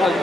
No, this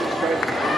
is crazy.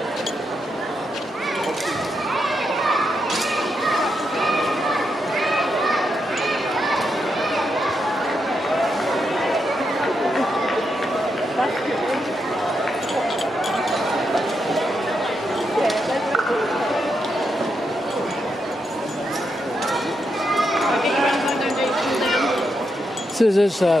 Vocês já.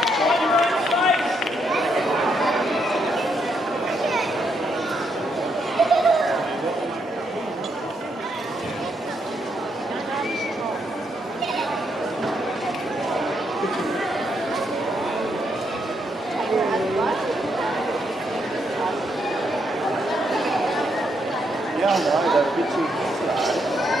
Ja, nein, da wird zu alt.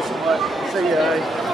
Awesome work. See you.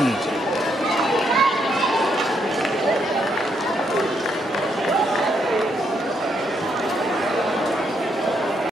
Mm.